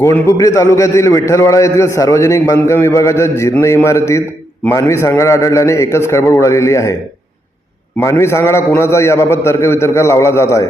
गोंडपुपरी तालुक्यातील विठ्ठलवाडा येथील सार्वजनिक बांधकाम विभागाच्या जीर्ण इमारतीत मानवी सांगाडा आढळल्याने एकच खळबळ उडालेली आहे. मानवी सांगाडा कोणाचा याबाबत तर्कवितर्क लावला जात आहे.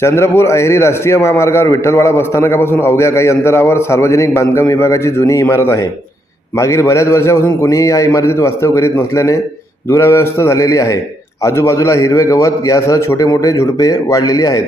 चंद्रपूर अहेरी राष्ट्रीय महामार्गावर विठ्ठलवाडा बसस्थानकापासून अवघ्या काही अंतरावर सार्वजनिक बांधकाम विभागाची जुनी इमारत आहे. मागील बऱ्याच वर्षापासून कुणीही या इमारतीत वास्तव करीत नसल्याने दुरावस्था झालेली आहे. आजूबाजूला हिरवे गवत यासह छोटे मोठे झुडपे वाढलेली आहेत.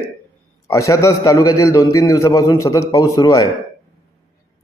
अशातच तालुक्यातील दोन तीन दिवसापासून सतत पाऊस सुरू आहे.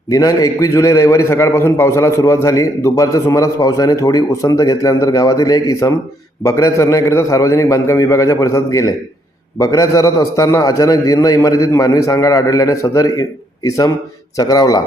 दिनांक एकवीस जुलै रविवारी सकाळपासून पावसाला सुरुवात झाली. दुपारच्या सुमारास पावसाने थोडी उसंत घेतल्यानंतर गावातील एक इसम बकऱ्या चरण्याकरिता सार्वजनिक बांधकाम विभागाच्या परिसरात गेले. बकऱ्या चरत असताना अचानक जीर्ण इमारतीत मानवी सांगाड आढळल्याने सदर इ- इसम चक्रावला.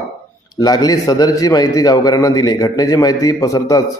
लागली सदरची माहिती गावकऱ्यांना दिली. घटनेची माहिती पसरताच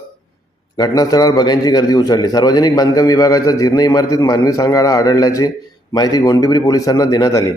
घटनास्थळावर बघ्यांची गर्दी उसळली. सार्वजनिक बांधकाम विभागाच्या जीर्ण इमारतीत मानवी सांगाडा आढळल्याची माहिती गोंडपिंपरी पोलिसांना देण्यात आली.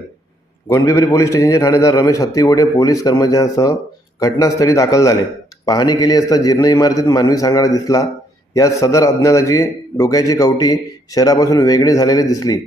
गोंडपिंपरी पोलीस स्टेशनचे ठाणेदार रमेश हत्तीवडे पोलीस कर्मचाऱ्यासह घटनास्थळी दाखल झाले. पाहणी केली असता जीर्ण इमारतीत मानवी सांगाडा दिसला. यात सदर अज्ञाताची डोक्याची कवटी शहरापासून वेगळी झालेली दिसली.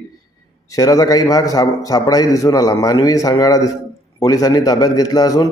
शहराचा काही भाग साप सापडाही दिसून आला. मानवी सांगाडा दिस पोलिसांनी ताब्यात घेतला असून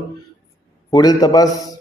पुढील तपास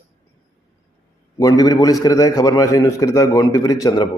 गोंडपिपरी पोलीस करीत आहे. खबर महाराष्ट्र न्यूज करीता चंद्रपूर.